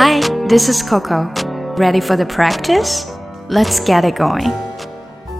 Hi, this is Coco. Ready for the practice? Let's get it going.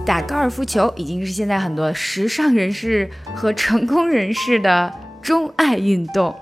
打高尔夫球已经是现在很多时尚人士和成功人士的钟爱运动。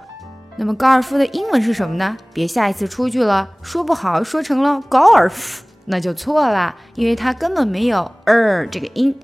那么高尔夫的英文是什么呢？别下一次出去了说不好说成了 golf，，那就错了，因为它根本没有 er 这个音，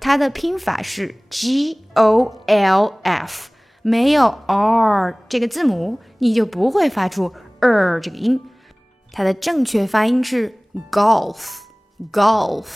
它的拼法是 g o l f，没有 r 这个字母，你就不会发出 er 这个音。它的正确发音是 golf，golf。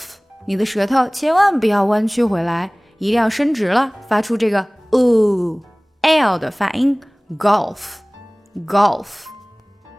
你的舌头千万不要弯曲回来，一定要伸直了，发出这个 o l 的发音，golf，golf。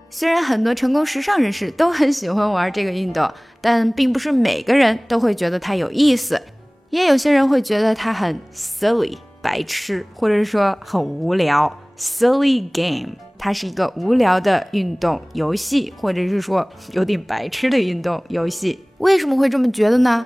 虽然很多成功时尚人士都很喜欢玩这个运动，但并不是每个人都会觉得它有意思，也有些人会觉得它很 silly，白痴，或者是说很无聊，silly game。它是一个无聊的运动游戏，或者是说有点白痴的运动游戏。为什么会这么觉得呢？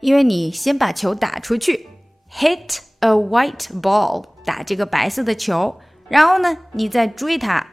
因为你先把球打出去，hit a white ball，打这个白色的球，然后呢，你再追它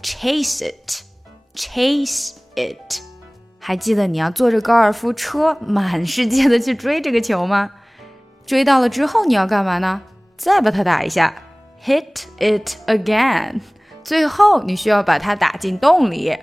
，chase it，chase it。还记得你要坐着高尔夫车满世界的去追这个球吗？追到了之后你要干嘛呢？再把它打一下，hit it again。最后你需要把它打进洞里。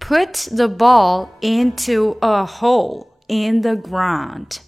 Put the ball into a hole in the ground.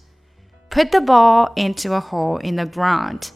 Put the ball into a hole in the ground.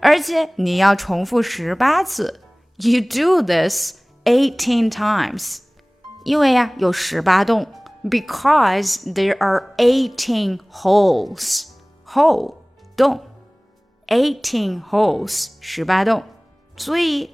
而且你要重复十八次。You do this eighteen times. 因为呀有十八洞。Because there are eighteen holes. Hole 洞。Eighteen holes 十八洞。所以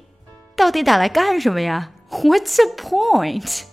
到底打来干什么呀？What's the point?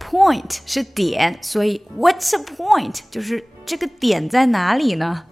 Point 是点，所以 What's the point 就是这个点在哪里呢？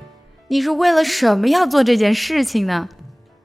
你是为了什么要做这件事情呢？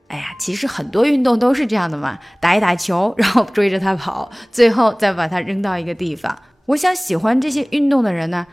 哎呀，其实很多运动都是这样的嘛，打一打球，然后追着他跑，最后再把它扔到一个地方。我想喜欢这些运动的人呢，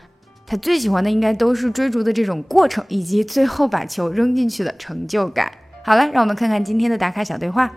他最喜欢的应该都是追逐的这种过程，以及最后把球扔进去的成就感。好了，让我们看看今天的打卡小对话。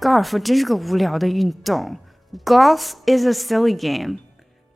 高尔夫真是个无聊的运动。Golf is a silly game。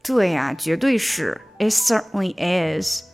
对呀，绝对是。It certainly is。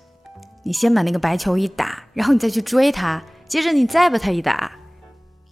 你先把那个白球一打，然后你再去追它，接着你再把它一打。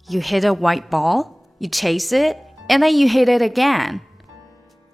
You hit a white ball, you chase it, and then you hit it again。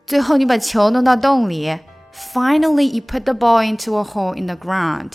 最后你把球弄到洞里。Finally, you put the ball into a hole in the ground。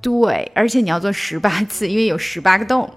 对，而且你要做十八次，因为有十八个洞。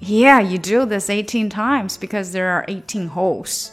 Yeah, you do this eighteen times because there are eighteen holes.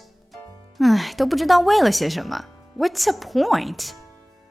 唉，都不知道为了些什么。What's the point?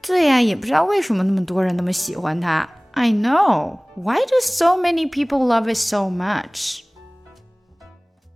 对呀，也不知道为什么那么多人那么喜欢它。I know. Why do so many people love it so much?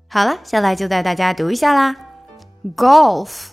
好了，下来就带大家读一下啦。Golf,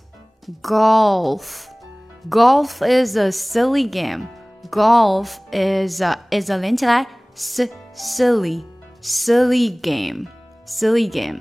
golf, golf is a silly game. Golf is a is a 连起来，s silly silly game, silly game.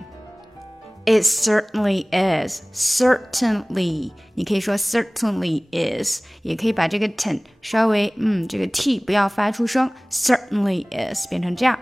It certainly is. Certainly，你可以说 certainly is，也可以把这个 ten 稍微嗯这个 t 不要发出声，certainly is 变成这样。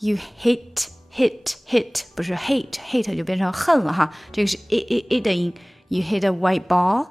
You hate hit hit 不是 hate hate 就变成恨了哈，这个是 i i i 的音。You hit a white ball.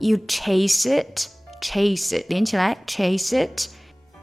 You chase it chase it 连起来 chase it。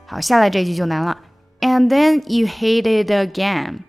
好，下来这句就难了。 And then you hate it again。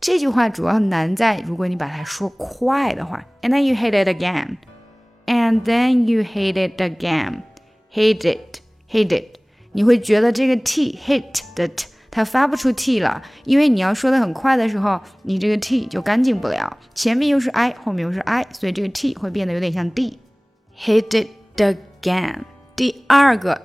这句话主要难在，如果你把它说快的话，and then you hate it again，and then you hate it again，hate it，hate it，你会觉得这个 t hate 的 t 它发不出 t 了，因为你要说的很快的时候，你这个 t 就干净不了，前面又是 i，后面又是 i，所以这个 t 会变得有点像 d，hate it again。第二个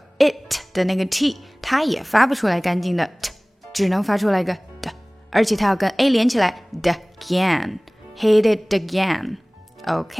it 的那个 t，它也发不出来干净的 t。 只能发出来一个的，而且它要跟 a 连起来的 again hate it again，OK，and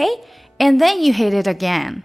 then you hate it again，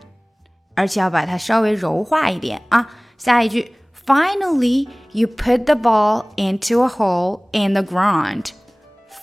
而且要把它稍微柔化一点啊。下一句，Finally you put the ball into a hole in the ground.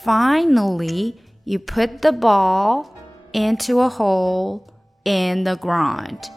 Finally you put the ball into a hole in the ground.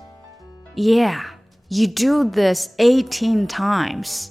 Yeah, you do this 18 times.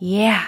Yeah.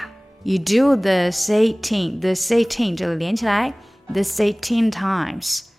You do this eighteen, this eighteen 这里连起来，this eighteen times.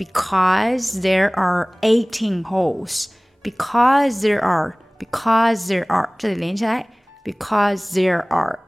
because there are eighteen holes. Because there are, because there are，这里连起来。Because there are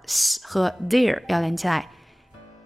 和 there 要连起来。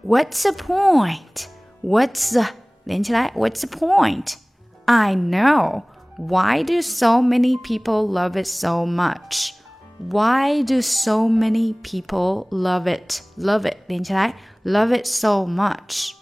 What's the point? What's the 连起来？What's the point? I know. Why do so many people love it so much? Why do so many people love it? Love it 连起来，love it so much.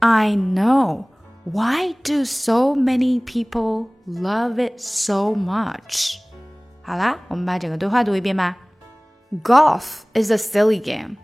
I know. Why do so many people love it so much? 好啦，我们把整个对话读一遍吧。Golf is a silly game.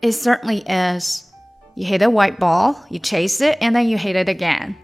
It certainly is. You hit a white ball, you chase it, and then you hit it again.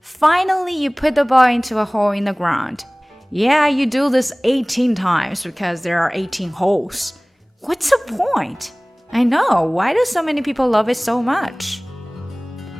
Finally, you put the ball into a hole in the ground. Yeah, you do this 18 times because there are 18 holes. What's the point? I know, why do so many people love it so much?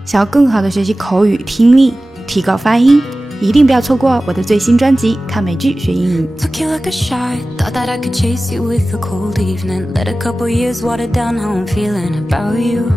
想要更好的学习口语听力，提高发音，一定不要错过我的最新专辑《看美剧学英语》。Took you like a shot, thought that I could chase you with a cold evening. Let a couple years water down how I'm feeling about you.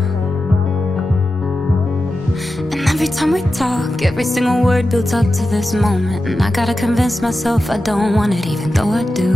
time we talk, every single word builds up to this moment. And I gotta convince myself I don't want it, even though I do.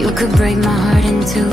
You could break my heart in two,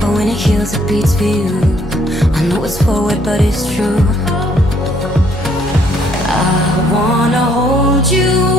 but when it heals, it beats for you. I know it's forward, but it's true. I wanna hold you